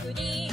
screen.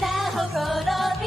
たほころび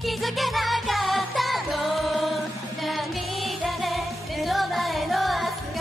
気づけなかったの。涙で目の前の明日が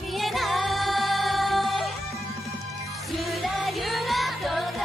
見えないゆらゆらと漂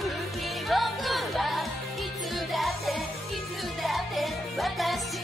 う記憶はいつだっていつだって私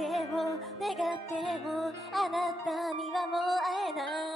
っても願ってもあなたにはもう会えない。